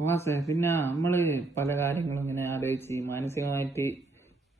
വാസേ പിന്നെ നമ്മൾ പല കാര്യങ്ങളും ഇങ്ങനെ ആലോചിച്ച് മാനസികമായിട്ട്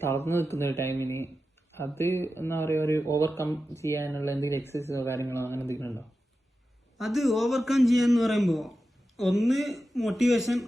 തളർന്നു നിൽക്കുന്ന ഒരു ടൈമിന് അത് എന്താ പറയാ ഒരു ഓവർകം ചെയ്യാനുള്ള എന്തെങ്കിലും എക്സസൈസോ കാര്യങ്ങളോ അങ്ങനെ എന്തെങ്കിലും ഉണ്ടോ? അത് ഓവർകം ചെയ്യാന്ന് പറയുമ്പോൾ ഒന്ന് മോട്ടിവേഷൻ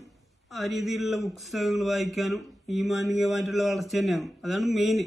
ആ രീതിയിലുള്ള പുസ്തകങ്ങൾ വായിക്കാനും ഈ മാനസികമായിട്ടുള്ള വളർച്ച തന്നെയാണ്. അതാണ് മെയിൻ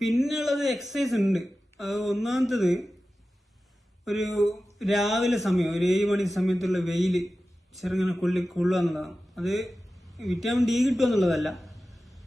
പിന്നെയുള്ളത് എക്സസൈസ് ഉണ്ട്. അത് ഒന്നാമത്തത് ഒരു രാവിലെ സമയം ഒരു ഏഴ് മണി സമയത്തുള്ള വെയിൽ ചെറുങ്ങനെ കൊള്ളി കൊള്ളുക എന്നുള്ളതാണ്. അത് വിറ്റാമിൻ ഡി കിട്ടുക എന്നുള്ളതല്ല.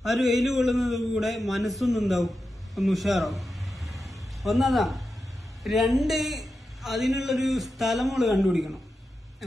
ആ ഒരു വെയിൽ കൊള്ളുന്നത് കൂടെ മനസ്സൊന്നും എന്താവും? ഒന്ന് ഉഷാറാവും. ഒന്നതാ രണ്ട് അതിനുള്ളൊരു സ്ഥലം നമ്മൾ കണ്ടുപിടിക്കണം.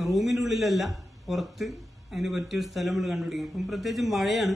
റൂമിന്റെ ഉള്ളിലല്ല പുറത്ത് അതിന് പറ്റിയൊരു സ്ഥലം നമ്മൾ കണ്ടുപിടിക്കണം. ഇപ്പം പ്രത്യേകിച്ച് മഴയാണ്.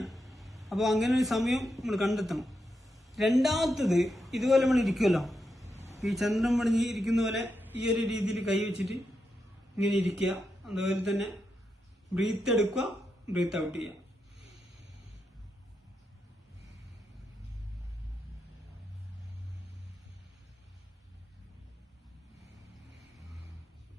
അപ്പോൾ അങ്ങനെ ഒരു സമയം നമ്മൾ കണ്ടെത്തണം. രണ്ടാമത്തത് ഇതുപോലെ നമ്മൾ ഇരിക്കുമല്ലോ ഈ ചന്ദ്രൻ പണിഞ്ഞ് ഇരിക്കുന്ന പോലെ ഈ ഒരു രീതിയിൽ കൈ വെച്ചിട്ട് ഇങ്ങനെ ഇരിക്കുക. അതുപോലെ തന്നെ ബ്രീത്ത് എടുക്കുക ബ്രീത്ത് ഔട്ട് ചെയ്യുക.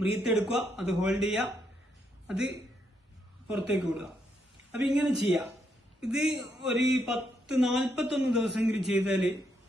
ബ്രീത്ത് എടുക്കുക അത് ഹോൾഡ് ചെയ്യുക അത് പുറത്തേക്ക് വിടുക. അപ്പൊ ഇങ്ങനെ ചെയ്യാം ഇത് ഒരു പത്ത് നാൽപ്പത്തൊന്ന് ദിവസമെങ്കിലും ചെയ്താൽ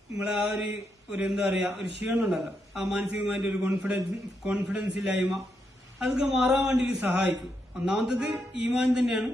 നമ്മൾ ആ ഒരു ഒരു എന്താ പറയാ ഒരു ക്ഷീണം ഉണ്ടല്ലോ. ആ മാനസികമായിട്ട് ഒരു കോൺഫിഡൻസ് കോൺഫിഡൻസ് ഇല്ലായ്മ അതൊക്കെ മാറാൻ വേണ്ടി സഹായിക്കും. ഒന്നാമത്തത് ഈമാൻ തന്നെയാണ്.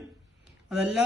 അതല്ല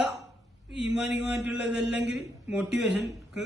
ഈമാനികമായിട്ടുള്ള ഇതല്ലെങ്കിൽ മോട്ടിവേഷൻ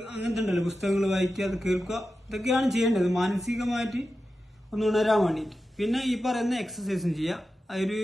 അങ്ങനത്തെ ഉണ്ടല്ലോ പുസ്തകങ്ങൾ വായിക്കുക അത് കേൾക്കുക ഇതൊക്കെയാണ് ചെയ്യേണ്ടത്. മാനസികമായിട്ട് ഒന്ന് ഉണരാൻ വേണ്ടിയിട്ട്. പിന്നെ ഈ പറയുന്ന എക്സസൈസും ചെയ്യുക ഒരു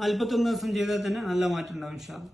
നാൽപ്പത്തൊന്ന് ദിവസം ചെയ്താൽ തന്നെ നല്ല മാറ്റം ഉണ്ടാവും ഇൻഷാ അല്ലാ.